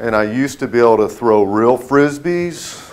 And I used to be able to throw real frisbees,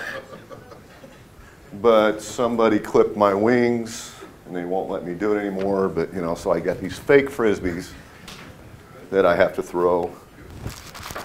but somebody clipped my wings and they won't let me do it anymore. But, you know, so I got these fake frisbees that I have to throw.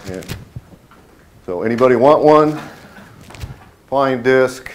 And so anybody want one? Flying disc,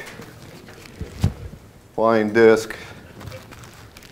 flying disc,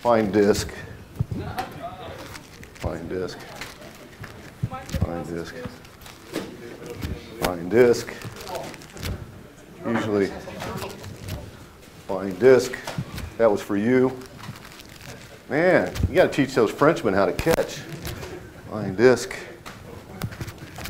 flying disc, flying disc, flying disc, flying disc. Usually, flying disc. That was for you. Man, you got to teach those Frenchmen how to catch. Flying disc,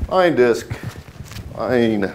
flying disc, flying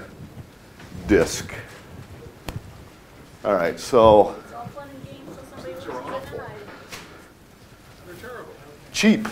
disc. All right, so cheap,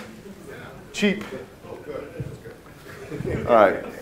cheap. All right.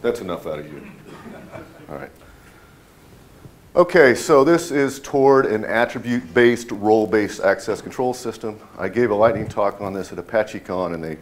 That's enough out of you. All right. Okay, so this is toward an attribute-based, role-based access control system. I gave a lightning talk on this at ApacheCon, and they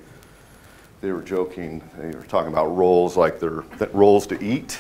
they were joking. They were talking about roles like they're th- roles to eat.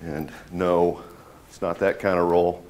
And no, it's not that kind of role.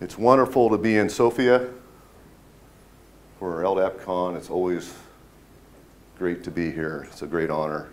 It's wonderful to be in Sofia for LDAPCon. It's always great to be here. It's a great honor.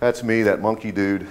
That's me, that monkey dude.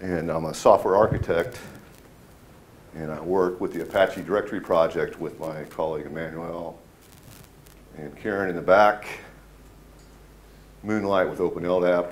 And I'm a software architect. And I work with the Apache Directory Project with my colleague Emmanuel and Karen in the back. Moonlight with Open LDAP.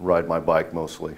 Ride my bike mostly.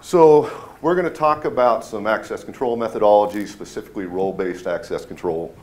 So we're going to talk about some access control methodologies, specifically role-based access control,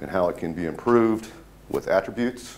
and how it can be improved with attributes.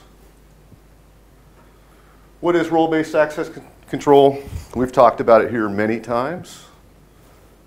What is role-based access con- control? We've talked about it here many times.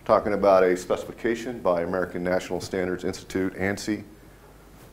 Talking about a specification by American National Standards Institute, ANSI,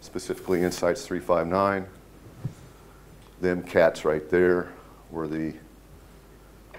specifically INCITS 359. Them cats right there were the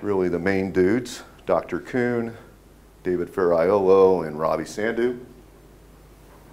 really the main dudes, Dr. Kuhn, David Ferraiolo, and Ravi Sandhu,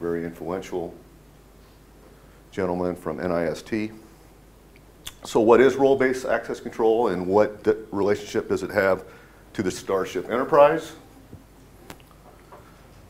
very influential gentlemen from NIST. So what is role-based access control and what relationship does it have to the Starship Enterprise?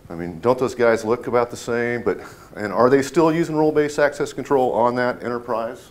I mean, don't those guys look about the same? But, and are they still using role-based access control on that Enterprise?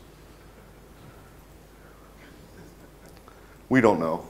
We don't know.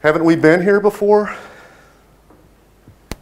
Haven't we been here before?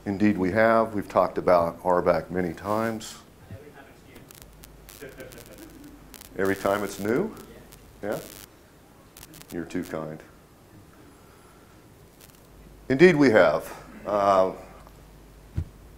Indeed, we have. We've talked about RBAC many times. Every time it's new? Yeah? You're too kind. Indeed, we have. Uh,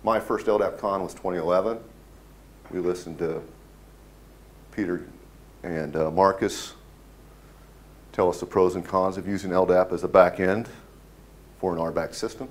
my first LDAPCon was 2011. We listened to Peter and uh, Marcus tell us the pros and cons of using LDAP as a back end for an RBAC system.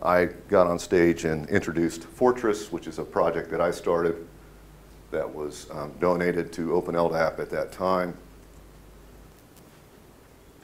I got on stage and introduced Fortress, which is a project that I started that was um, donated to Open LDAP at that time.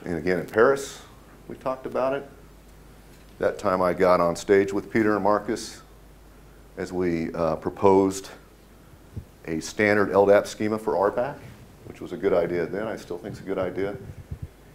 And again in Paris, we talked about it. That time I got on stage with Peter and Marcus as we uh, proposed a standard LDAP schema for RBAC, which was a good idea then. I still think it's a good idea.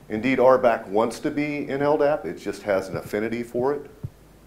Indeed, RBAC wants to be in LDAP. It just has an affinity for it.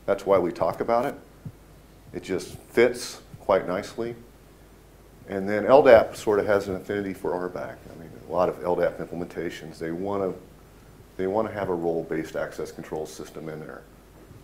That's why we talk about it. It just fits quite nicely. And then LDAP sort of has an affinity for RBAC. I mean, a lot of LDAP implementations, they want to they want to have a role-based access control system in there.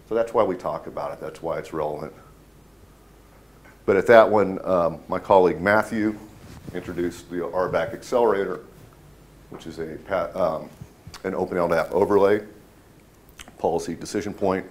So that's why we talk about it. That's why it's relevant. But at that one, um, my colleague Matthew introduced the RBAC Accelerator, which is a um, an Open LDAP overlay policy decision point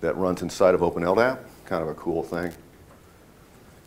that runs inside of Open LDAP. Kind of a cool thing.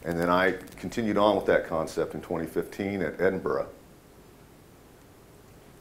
And then I continued on with that concept in 2015 at Edinburgh.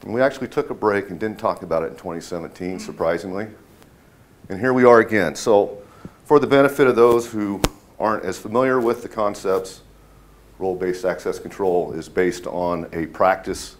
And we actually took a break and didn't talk about it in 2017, mm-hmm. surprisingly. And here we are again. So, for the benefit of those who aren't as familiar with the concepts, role-based access control is based on a practice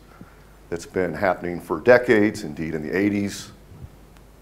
that's been happening for decades. Indeed, in the 80s,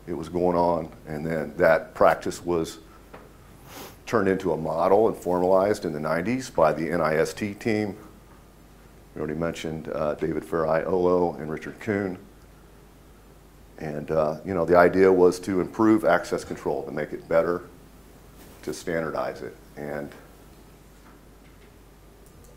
it was going on, and then that practice was turned into a model and formalized in the 90s by the NIST team. We already mentioned uh, David Ferraiolo and Richard Kuhn. And, uh, you know, the idea was to improve access control, to make it better, to standardize it. And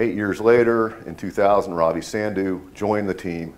eight years later, in 2000, Ravi Sandhu joined the team.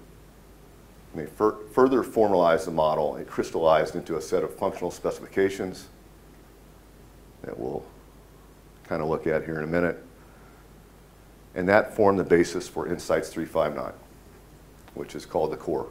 And they fur- further formalized the model. It crystallized into a set of functional specifications that we'll kind of look at here in a minute. And that formed the basis for INCITS 359, which is called the core.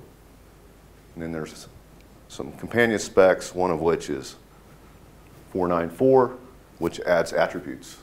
And then there's some companion specs, one of which is 494, which adds attributes,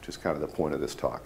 which is kind of the point of this talk.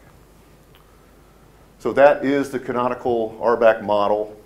So that is the canonical RBAC model.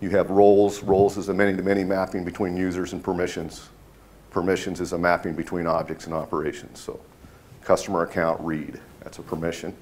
You have roles. Roles is a many-to-many mapping between users and permissions. Permissions is a mapping between objects and operations. So customer account read, that's a permission.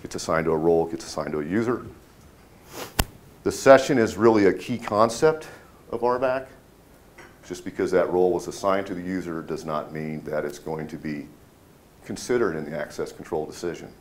Gets assigned to a role, gets assigned to a user. The session is really a key concept of RBAC. Just because that role was assigned to the user does not mean that it's going to be considered in the access control decision.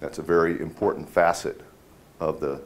That's a very important facet of, the,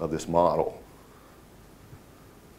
of this model.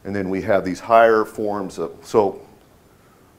And then we have these higher forms of, so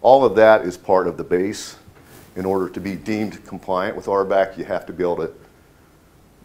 all of that is part of the base. In order to be deemed compliant with RBAC, you have to be able to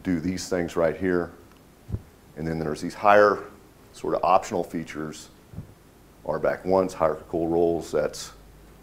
do these things right here. And then there's these higher sort of optional features. RBAC 1's hierarchical roles, that's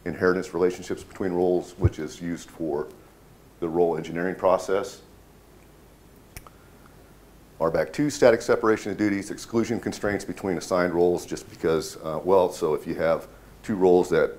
inheritance relationships between roles, which is used for the role engineering process. RBAC 2, static separation of duties, exclusion constraints between assigned roles, just because, uh, well, so if you have two roles that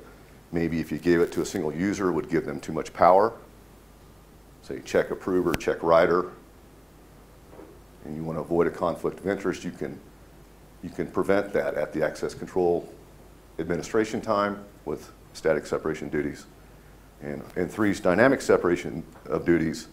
maybe if you gave it to a single user would give them too much power, say check approver, check writer, and you want to avoid a conflict of interest, you can, you can prevent that at the access control administration time with static separation duties. And, and three is dynamic separation of duties,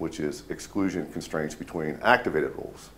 which is exclusion constraints between activated roles.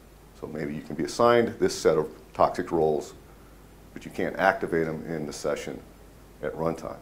So maybe you can be assigned this set of toxic roles, but you can't activate them in the session at runtime.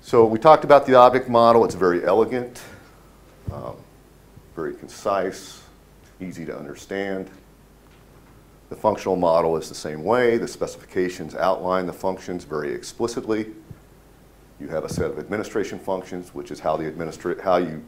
So we talked about the object model. It's very elegant, um, very concise, easy to understand. The functional model is the same way. The specifications outline the functions very explicitly. You have a set of administration functions, which is how, the administra- how you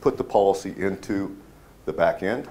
put the policy into the back end.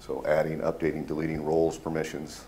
So adding, updating, deleting roles, permissions,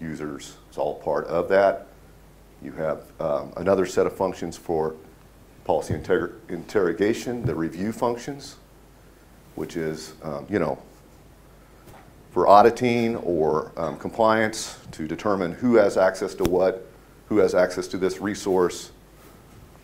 users, it's all part of that. You have um, another set of functions for policy inter- interrogation, the review functions, which is, um, you know, for auditing or um, compliance to determine who has access to what, who has access to this resource,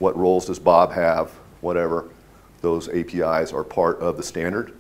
what roles does Bob have, whatever. Those APIs are part of the standard.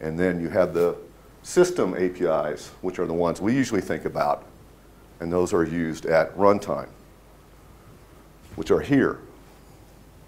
And then you have the system APIs, which are the ones we usually think about, and those are used at runtime, which are here.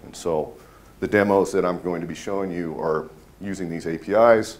And so the demos that I'm going to be showing you are using these APIs.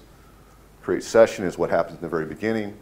Create session is what happens in the very beginning.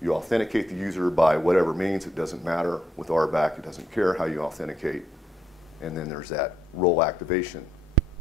You authenticate the user by whatever means, it doesn't matter. With RBAC, it doesn't care how you authenticate. And then there's that role activation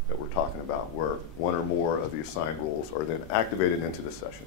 that we're talking about, where one or more of the assigned roles are then activated into the session.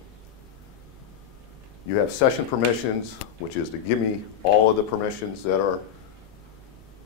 You have session permissions, which is to give me all of the permissions that are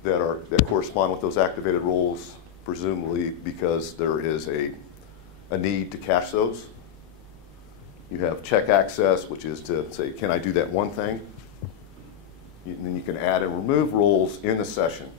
that are that correspond with those activated roles, presumably because there is a a need to cache those. You have check access, which is to say, can I do that one thing? And then you can add and remove roles in the session.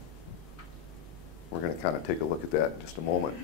We're going to kind of take a look at that in just a moment.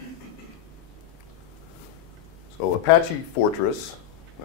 So Apache Fortress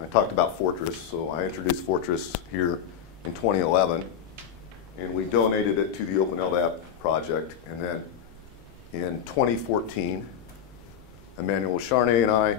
I talked about Fortress, so I introduced Fortress here in 2011, and we donated it to the Open LDAP project. And then in 2014, Emmanuel Charnay and I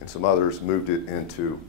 and some others moved it into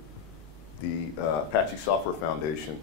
the uh, Apache Software Foundation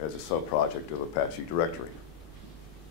as a sub-project of Apache Directory.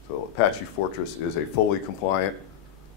So Apache Fortress is a fully compliant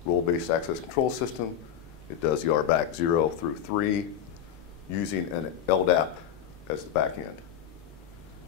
role-based access control system. It does the RBAC 0 through 3 using an LDAP as the back end.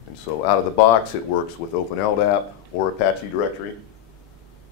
And so out of the box, it works with OpenLDAP or Apache directory,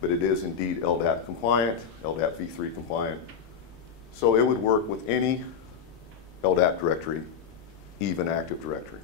but it is indeed LDAP compliant, LDAP v3 compliant. So it would work with any LDAP directory, even Active Directory.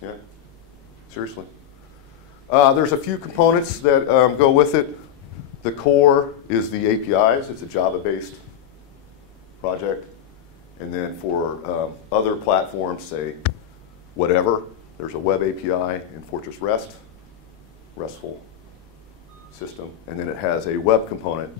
Yeah, seriously. Uh, there's a few components that um, go with it. The core is the APIs. It's a Java-based project. And then for um, other platforms, say whatever, there's a web API in Fortress REST, RESTful system. And then it has a web component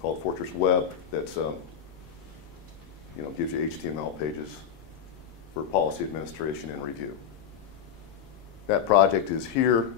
called Fortress Web that's, um, you know, gives you HTML pages for policy administration and review. That project is here.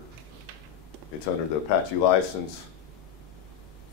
It's under the Apache license,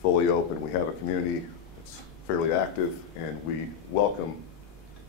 fully open. We have a community that's fairly active, and we welcome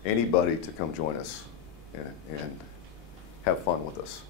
anybody to come join us and, and have fun with us.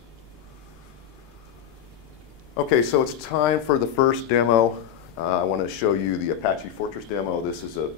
Okay, so it's time for the first demo. Uh, I want to show you the Apache Fortress demo. This is a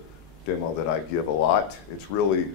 demo that I give a lot. It's really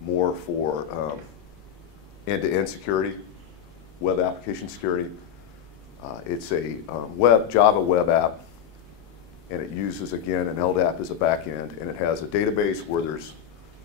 more for um, end-to-end security, web application security. Uh, it's a um, web Java web app, and it uses again an LDAP as a backend, and it has a database where there's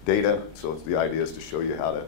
data. So the idea is to show you how to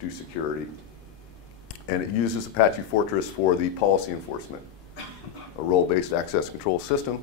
do security, and it uses Apache Fortress for the policy enforcement, a role-based access control system.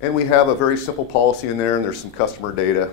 And we have a very simple policy in there, and there's some customer data.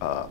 Uh,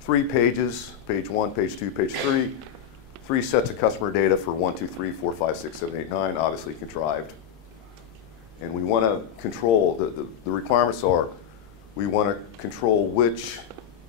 three pages, page one, page two, page three three sets of customer data for one, two, three, four, five, six, seven, eight, nine, obviously contrived. And we want to control, the, the, the, requirements are, we want to control which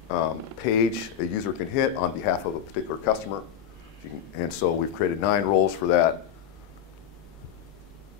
um, page a user can hit on behalf of a particular customer. And so we've created nine roles for that.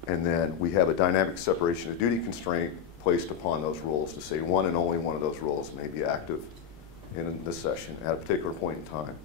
And then we have a dynamic separation of duty constraint placed upon those roles to say one and only one of those roles may be active in this session at a particular point in time.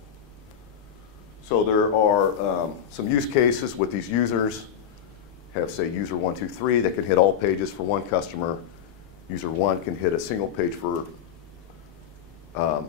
So there are um, some use cases with these users. Have, say, user one, two, three that can hit all pages for one customer. User one can hit a single page for, um,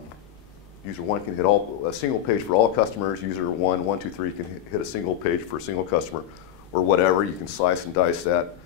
user one can hit all, a single page for all customers. User one, one, two, three can hit a single page for a single customer or whatever. You can slice and dice that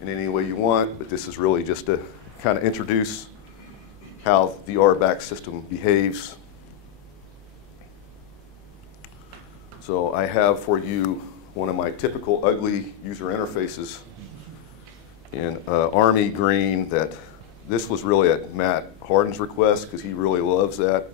in any way you want, but this is really just to kind of introduce how the RBAC system behaves So I have for you one of my typical ugly user interfaces in uh, army green that this was really at Matt Hardin's request because he really loves that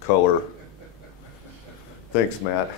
color. Thanks, Matt.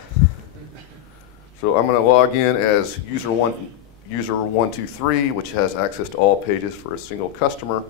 So I'm going to log in as user one, user one two three, which has access to all pages for a single customer.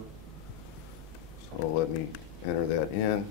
So let me enter that in.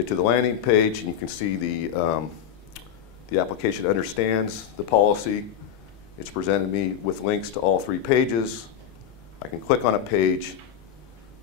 Get to the landing page and you can see the, um, the application understands the policy. It's presented me with links to all three pages. I can click on a page.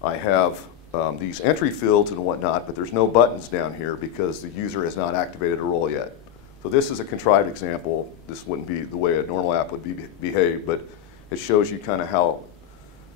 I have um, these entry fields and whatnot, but there's no buttons down here because the user has not activated a role yet. So this is a contrived example. This wouldn't be the way a normal app would be, behave, but it shows you kind of how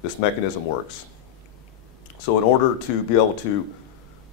this mechanism works. So in order to be able to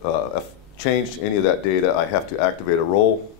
uh, changed any of that data, I have to activate a role.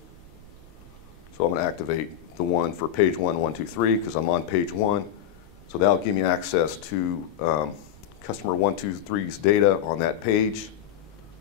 So I'm going to activate the one for page one, one, two, three, because I'm on page one. So that'll give me access to um, customer one, two, three's data on that page.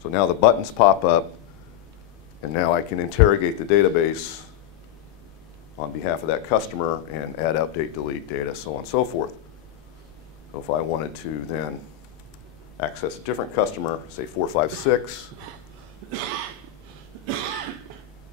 So now the buttons pop up, and now I can interrogate the database on behalf of that customer and add, update, delete data, so on and so forth. So if I wanted to then access a different customer, say 456,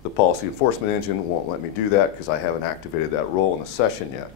the policy enforcement engine won't let me do that because I haven't activated that role in the session yet.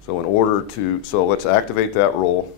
So in order to, so let's activate that role.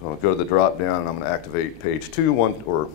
So I'll go to the drop down and I'm going to activate page two, one, or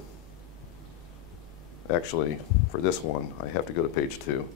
actually for this one, I have to go to page two.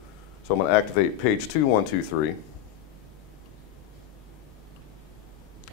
So I'm going to activate page two, one, two, three.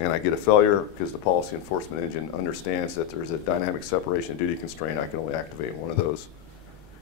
And I get a failure because the policy enforcement engine understands that there's a dynamic separation duty constraint, I can only activate one of those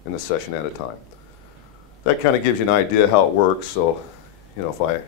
in the session at a time. That kind of gives you an idea how it works. So, you know, if I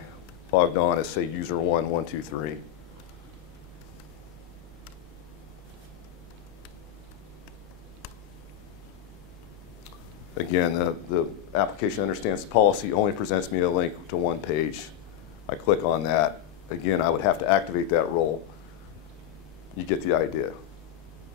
logged on as, say, user one, one, two, three. Again, the, the application understands the policy only presents me a link to one page. I click on that. Again, I would have to activate that role. You get the idea,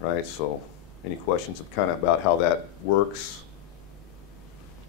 right? So any questions of kind of about how that works?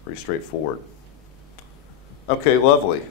Pretty straightforward. Okay, lovely.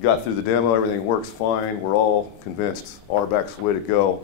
Got through the demo, everything works fine. We're all convinced RBAC's the way to go.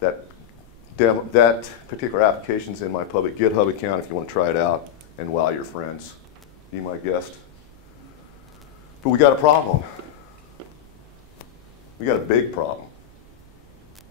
That demo, that particular application's in my public GitHub account if you want to try it out and wow your friends. Be my guest. But we got a problem. We got a big problem.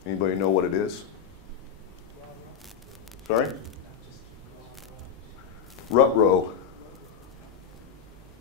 Anybody know what it is? Sorry? Rut row.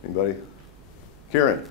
Anybody? Karen?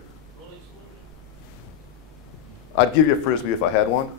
I'd give you a frisbee if I had one,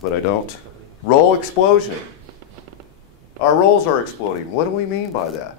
but I don't. Roll explosion. Our rolls are exploding. What do we mean by that?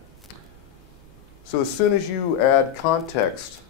So as soon as you add context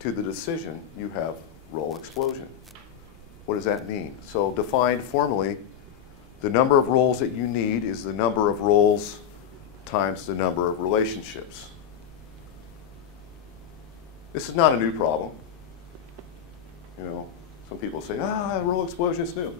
to the decision, you have role explosion. What does that mean? So defined formally, the number of roles that you need is the number of roles times the number of relationships. This is not a new problem. You know, some people say, ah, role explosion is new.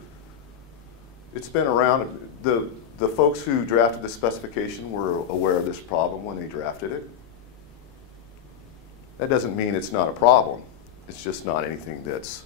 It's been around. The, the folks who drafted the specification were aware of this problem when they drafted it. That doesn't mean it's not a problem. It's just not anything that's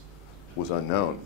was unknown.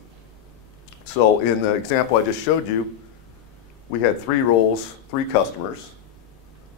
So in the example I just showed you, we had three roles, three customers.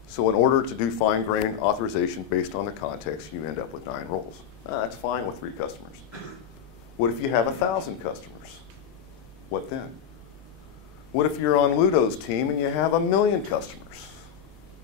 So in order to do fine-grained authorization based on the context, you end up with nine roles. Ah, that's fine with three customers. What if you have a thousand customers? What then? What if you're on Ludo's team and you have a million customers?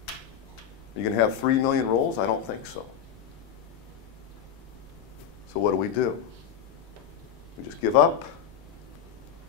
Are you going to have three million roles? I don't think so. So what do we do? We just give up,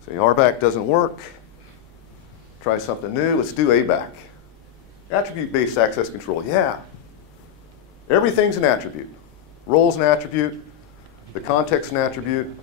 say RBAC doesn't work, try something new, let's do ABAC. Attribute-based access control, yeah. Everything's an attribute. Role's an attribute, the context an attribute,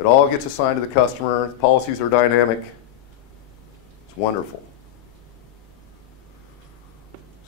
it all gets assigned to the customer, policies are dynamic. It's wonderful.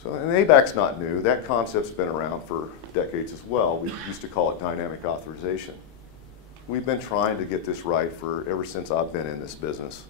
So, and ABAC's not new. That concept's been around for decades as well. We used to call it dynamic authorization. We've been trying to get this right for ever since I've been in this business.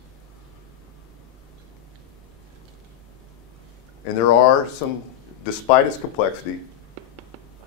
And there are some, despite its complexity,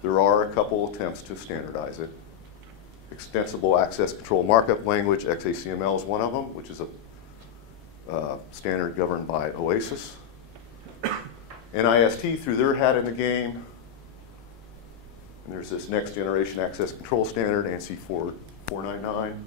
there are a couple attempts to standardize it. Extensible Access Control Markup Language, XACML is one of them, which is a uh, standard governed by OASIS. NIST threw their hat in the game. And there's this next generation access control standard, ANSI 4, 499,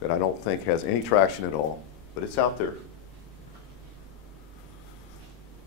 that I don't think has any traction at all, but it's out there.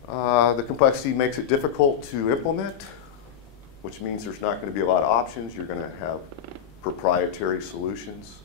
Uh, the complexity makes it difficult to implement, which means there's not going to be a lot of options. You're going to have proprietary solutions,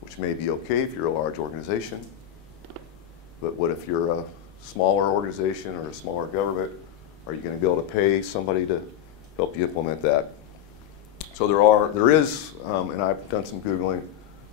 which may be okay if you're a large organization. But what if you're a smaller organization or a smaller government? Are you going to be able to pay somebody to help you implement that? So there are, there is, um, and I've done some Googling,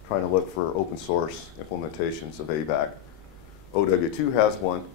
trying to look for open source implementations of ABAC. OW2 has one.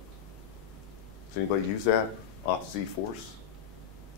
Does anybody use that? AuthzForce?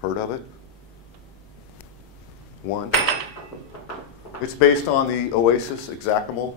Heard of it? One. It's based on the OASIS XACML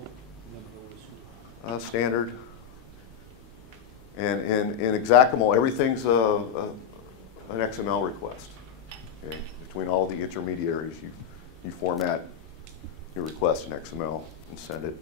uh, standard. And in, in XACML, everything's a, a, an XML request. Okay? Between all the intermediaries, you, you format your request in XML and send it.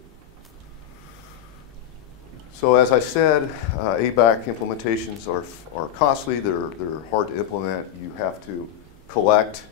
So as I said, uh, ABAC implementations are, are costly, they're, they're hard to implement. You have to collect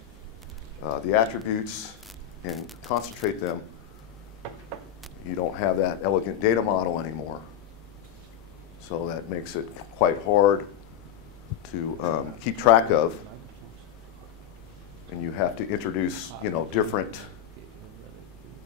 uh, the attributes and concentrate them. You don't have that elegant data model anymore. So that makes it quite hard to um, keep track of. And you have to introduce, you know, different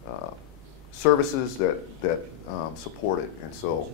uh, services that, that um, support it. And so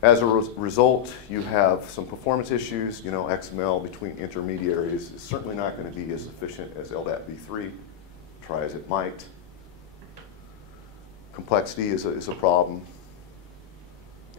As a res- result, you have some performance issues. You know, XML between intermediaries is certainly not going to be as efficient as LDAP v3, try as it might. Complexity is a, is a problem.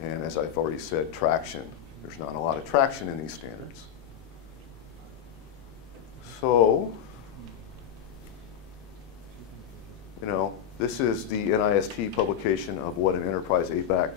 And as I've already said, traction. There's not a lot of traction in these standards. So, you know, this is the NIST publication of what an enterprise ABAC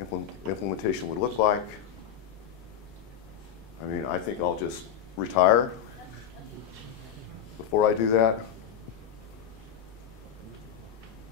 implement- implementation would look like. I mean, I think I'll just retire before I do that.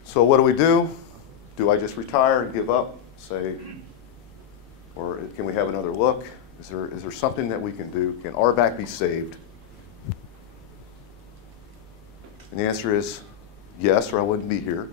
So what do we do? Do I just retire and give up, say, or can we have another look? Is there, is there something that we can do? Can RBAC be saved? And the answer is yes, or I wouldn't be here.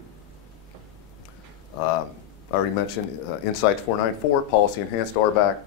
Um, I already mentioned uh, INCITS 494, policy enhanced RBAC,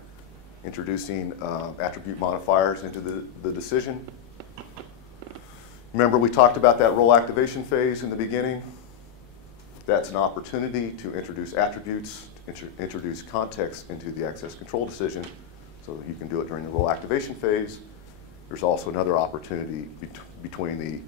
introducing uh, attribute modifiers into the, the decision. Remember, we talked about that role activation phase in the beginning. That's an opportunity to introduce attributes, intro- introduce context into the access control decision, so you can do it during the role activation phase. There's also another opportunity bet- between the,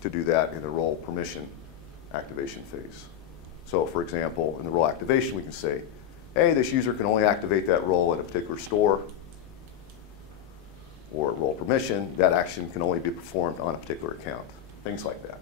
to do that in the role permission activation phase. So for example, in the role activation, we can say, hey, this user can only activate that role in a particular store, or role permission, that action can only be performed on a particular account, things like that.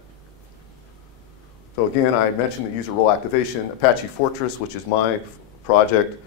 So again, I mentioned the user role activation. Apache Fortress, which is my project,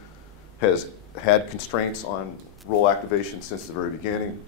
has had constraints on role activation since the very beginning,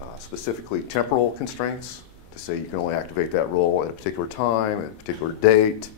uh, specifically temporal constraints to say you can only activate that role at a particular time, at a particular date,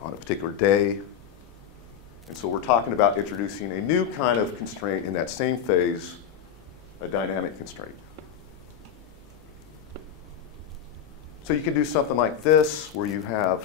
on a particular day. And so we're talking about introducing a new kind of constraint in that same phase, a dynamic constraint. So you can do something like this, where you have,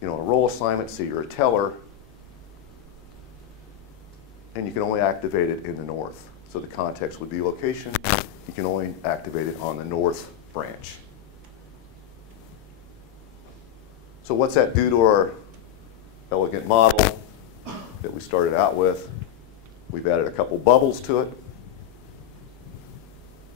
you know, a role assignment, say you're a teller, and you can only activate it in the north. So the context would be location. You can only activate it on the north branch. So what's that do to our elegant model that we started out with? We've added a couple bubbles to it.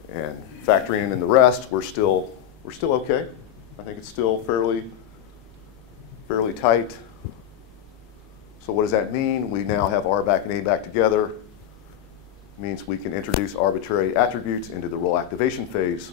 And factoring in the rest, we're still, we're still okay. I think it's still fairly, fairly tight. So what does that mean? We now have RBAC and ABAC together. It Means we can introduce arbitrary attributes into the role activation phase.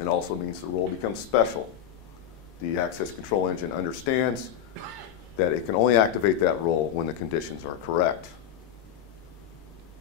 And also means the role becomes special. The access control engine understands that it can only activate that role when the conditions are correct.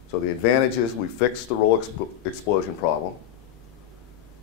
So the advantage is we fixed the role exp- explosion problem.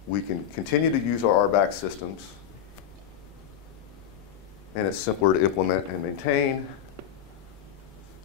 We can continue to use our RBAC systems, and it's simpler to implement and maintain.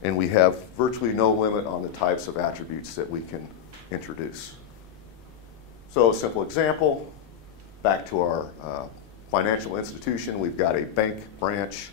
And we have virtually no limit on the types of attributes that we can introduce. So a simple example, back to our uh, financial institution, we've got a bank branch.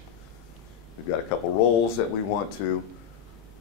We've got a couple roles that we want to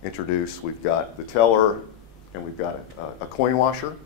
introduce. We've got the teller, and we've got a, a coin washer.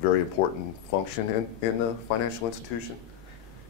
Very important function in, in the financial institution.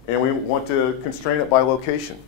And we want to constrain it by location.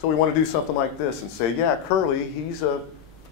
So we want to do something like this and say, yeah, Curly, he's a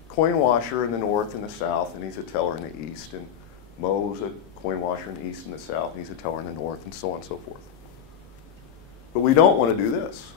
coin washer in the north and the south, and he's a teller in the east. And Mo's a coin washer in the east and the south, and he's a teller in the north, and so on and so forth. But we don't want to do this,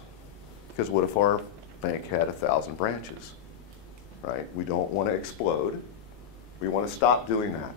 because what if our bank had a thousand branches, right? We don't want to explode. We want to stop doing that.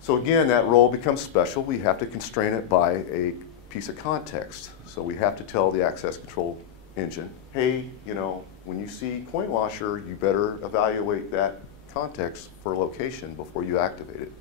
So again, that role becomes special. We have to constrain it by a piece of context. So we have to tell the access control engine, hey, you know, when you see coin washer, you better evaluate that context for location before you activate it.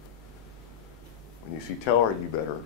When you see teller, you better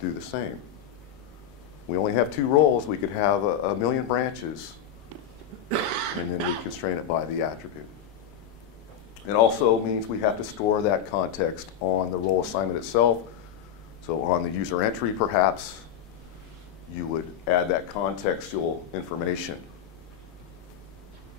do the same. We only have two roles. We could have a, a million branches, and then we constrain it by the attribute. It also means we have to store that context on the role assignment itself. So on the user entry, perhaps, you would add that contextual information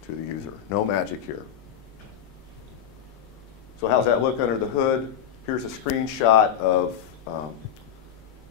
to the user. No magic here. So how's that look under the hood? Here's a screenshot of um,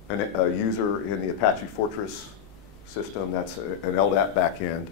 an, a user in the Apache Fortress system, that's a- an LDAP backend.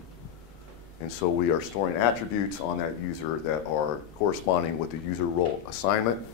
And so we are storing attributes on that user that are corresponding with the user role assignment.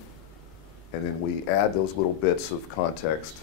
And then we add those little bits of context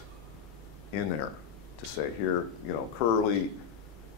in there to say here, you know, Curly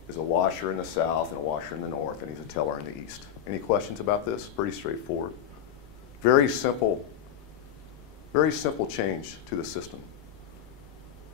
is a washer in the south and a washer in the north, and he's a teller in the east. Any questions about this? Pretty straightforward. Very simple, very simple change to the system.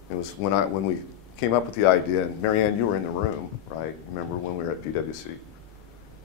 It was when I, when we came up with the idea, and Marianne, you were in the room, right? Remember when we were at PwC?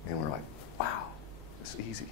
And we're like, wow, it's easy.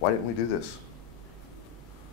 Why didn't we do this?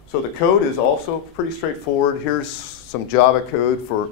So the code is also pretty straightforward. Here's some Java code for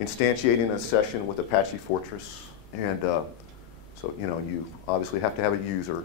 instantiating a session with Apache Fortress. And uh, so, you know, you obviously have to have a user.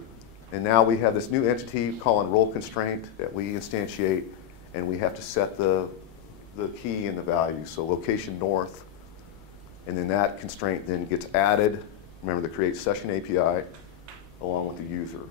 And now we have this new entity called role constraint that we instantiate, and we have to set the, the key and the value. So location north, and then that constraint then gets added, remember the create session API, along with the user.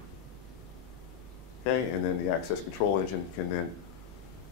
Okay, and then the access control engine can then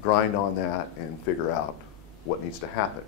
grind on that and figure out what needs to happen.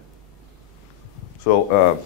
So, uh,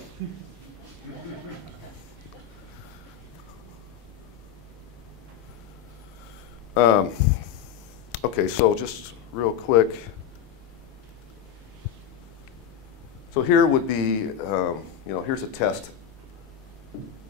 um, okay, so just real quick. So here would be, um, you know, here's a test,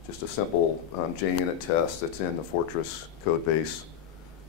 just a simple um, JUnit test that's in the Fortress code base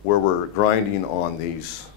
where we're grinding on these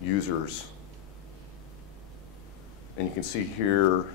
users. And you can see here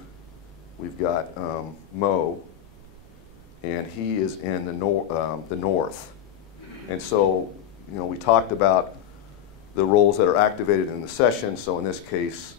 we've got um, Mo, and he is in the, nor- um, the north. And so, you know, we talked about the roles that are activated in the session. So in this case,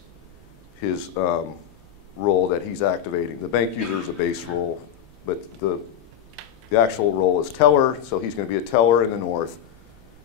his um, role that he's activating, the bank user is a base role, but the, the actual role is teller. So he's going to be a teller in the north.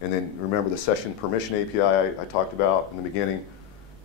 And then remember the session permission API I, I talked about in the beginning.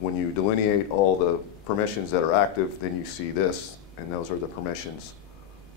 When you delineate all the permissions that are active, then you see this, and those are the permissions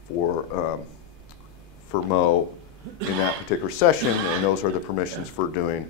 for, um, for Mo in that particular session, and those are the permissions for doing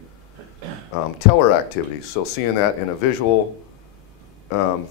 um, teller activities. So seeing that in a visual um,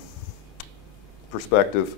perspective,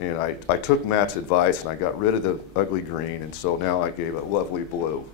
and I, I took Matt's advice and I got rid of the ugly green, and so now I gave a lovely blue.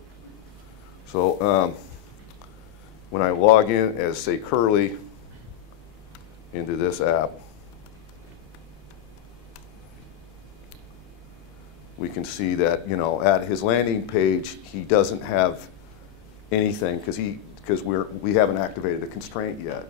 So um, when I log in as, say, Curly into this app, we can see that, you know, at his landing page, he doesn't have anything because he because we're we haven't activated a constraint yet.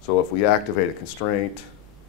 So if we activate a constraint,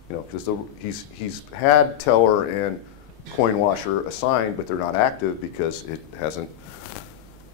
you know, because he's he's had teller and coin washer assigned, but they're not active because it hasn't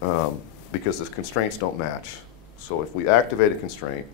um, because the constraints don't match. So if we activate a constraint,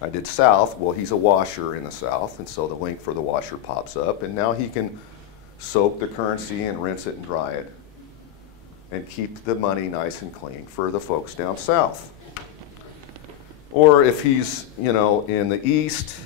I did south, well, he's a washer in the south, and so the link for the washer pops up, and now he can soak the currency and rinse it and dry it and keep the money nice and clean for the folks down south. Or if he's, you know, in the east,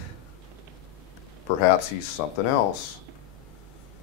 perhaps he's something else.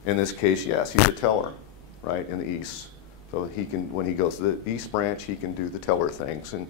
In this case, yes, he's a teller, right, in the east. So he can, when he goes to the East Branch, he can do the teller things and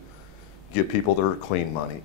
give people their clean money.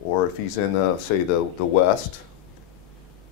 Or if he's in the, say, the, the West,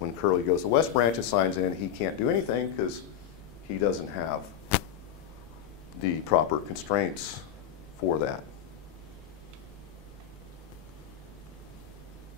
when Curly goes to West Branch and signs in, he can't do anything because he doesn't have the proper constraints for that.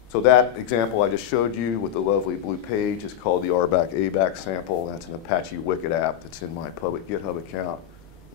So that example I just showed you with the lovely blue page is called the RBAC ABAC sample. That's an Apache Wicket app that's in my public GitHub account.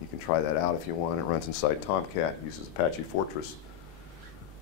You can try that out if you want. It runs inside Tomcat, uses Apache Fortress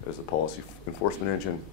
as the policy enforcement engine.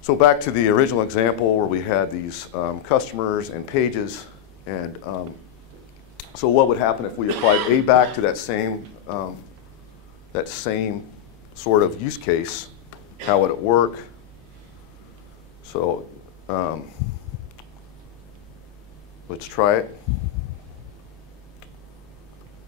So back to the original example where we had these um, customers and pages. And um, so what would happen if we applied ABAC to that same, um, that same sort of use case? How would it work? So um, let's try it.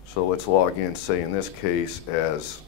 So let's log in, say in this case, as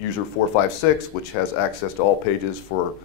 user 456, which has access to all pages for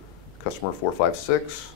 customer 456.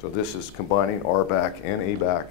So this is combining RBAC and ABAC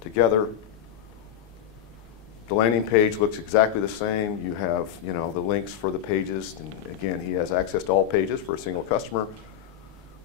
together the landing page looks exactly the same. You have, you know, the links for the pages, and again, he has access to all pages for a single customer.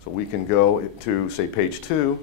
So we can go to, say, page two,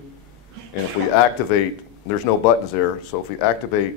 and if we activate, there's no buttons there, so if we activate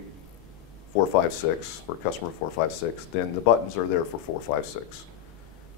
four, five, six, for customer four, five, six, then the buttons are there for four, five, six.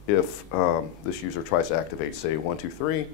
If um, this user tries to activate, say, one, two, three,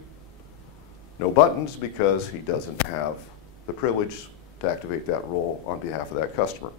no buttons because he doesn't have the privilege to activate that role on behalf of that customer.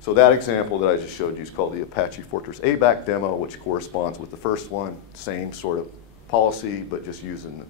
So that example that I just showed you is called the Apache Fortress ABAC demo, which corresponds with the first one. Same sort of policy, but just using,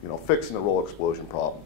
you know, fixing the role explosion problem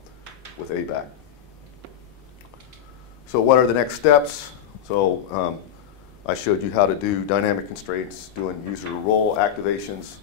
with ABAC. So what are the next steps? So um, I showed you how to do dynamic constraints, doing user role activations,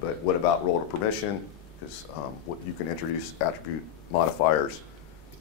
but what about role to permission? Because um, you can introduce attribute modifiers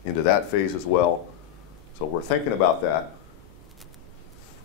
into that phase as well. So we're thinking about that.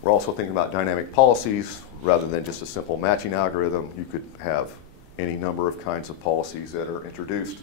We're also thinking about dynamic policies rather than just a simple matching algorithm. You could have any number of kinds of policies that are introduced.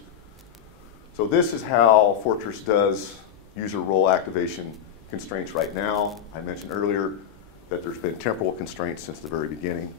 So this is how Fortress does user role activation constraints right now. I mentioned earlier that there's been temporal constraints since the very beginning,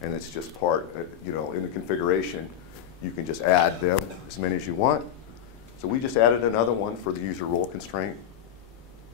and it's just part, uh, you know, in the configuration, you can just add them as many as you want. So we just added another one for the user role constraint,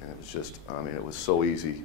and it was just, I mean, it was so easy.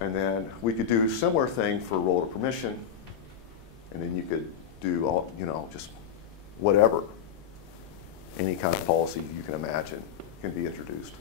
And then we could do a similar thing for role to permission, and then you could do all, you know, just whatever. Any kind of policy you can imagine can be introduced.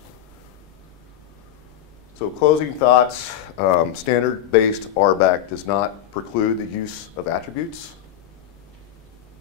So closing thoughts, um, standard-based RBAC does not preclude the use of attributes.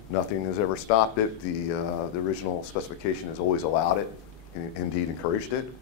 Nothing has ever stopped it. The, uh, the original specification has always allowed it, and indeed encouraged it.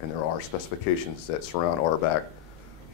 And there are specifications that surround RBAC,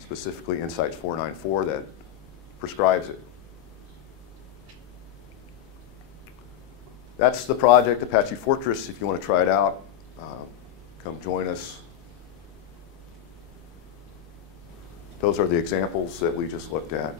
specifically INCITS 494, that prescribes it. That's the project, Apache Fortress. If you want to try it out, um, come join us. Those are the examples that we just looked at.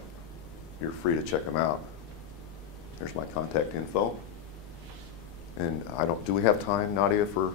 You're free to check them out. There's my contact info. And I don't, do we have time, Nadia, for,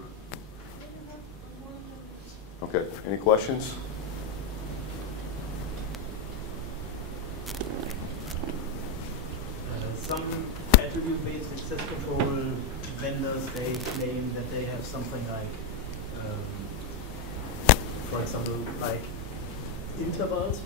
okay, any questions? Uh, Some attribute-based access control vendors, they claim that they have something like, um, for example, like intervals,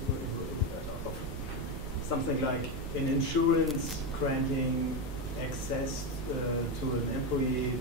something like in insurance granting access uh, to an employee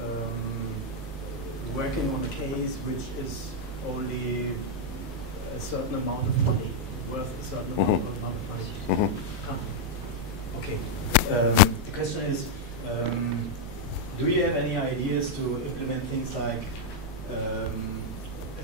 um, working on a case which is only a certain amount of money, worth a certain amount, Mhm. amount of money. Mhm. Ah, Okay. Um, the question is, um, do you have any ideas to implement things like um,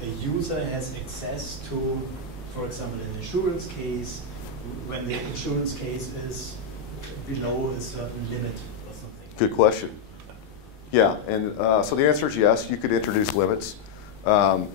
a user has access to, for example, an insurance case, when the insurance case is below a certain limit or something? Good question. Yeah, and uh, so the answer is yes, you could introduce limits. Um,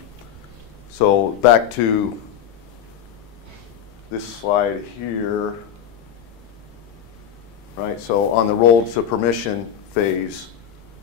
so back to this slide here. Right, so on the role to permission phase,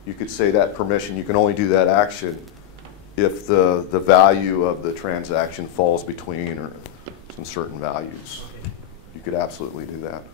you could say that permission, you can only do that action if the, the value of the transaction falls between or some certain values. You could absolutely do that.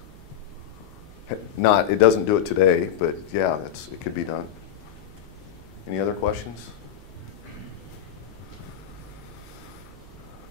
Not, it doesn't do it today, but yeah, that's, it could be done. Any other questions?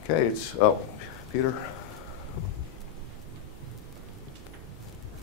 Okay, it's, oh, Peter?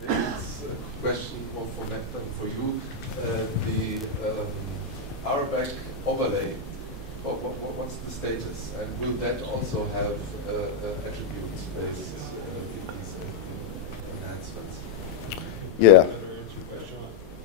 It's a question more for Matt than for you. Uh, The um, RBAC overlay, what- what- what- what's the status? And will that also have uh, uh, attributes-based uh, these enhancements? Yeah.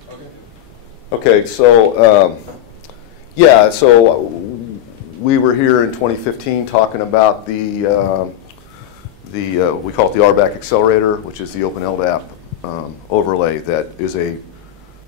Okay. Okay, so, um, yeah, so we were here in 2015 talking about the, um, the, uh, we call it the RBAC Accelerator, which is the Open LDAP um, overlay that is a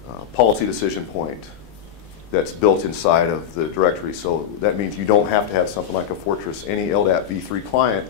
uh, policy decision point that's built inside of the directory. So that means you don't have to have something like a Fortress. Any LDAP v3 client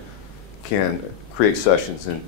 can create sessions and,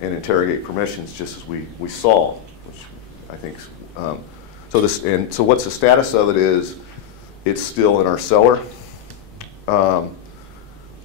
and interrogate permissions just as we, we saw, which I think. Um, So this, and so what's the status of it is, it's still in our cellar. Um,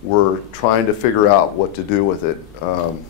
We're trying to figure out what to do with it. Um,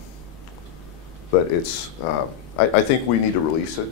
But it's, uh, I, I think we need to release it.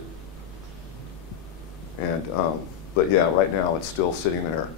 And, um, but yeah, right now, it's still sitting there.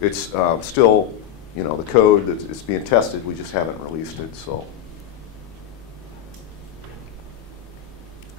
It's uh, still, you know, the code, it's it's being tested, we just haven't released it, so.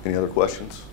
Any other questions?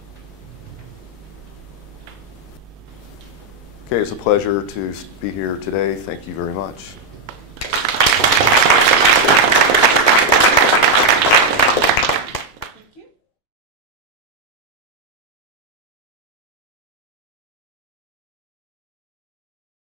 Okay, it's a pleasure to be here today. Thank you very much.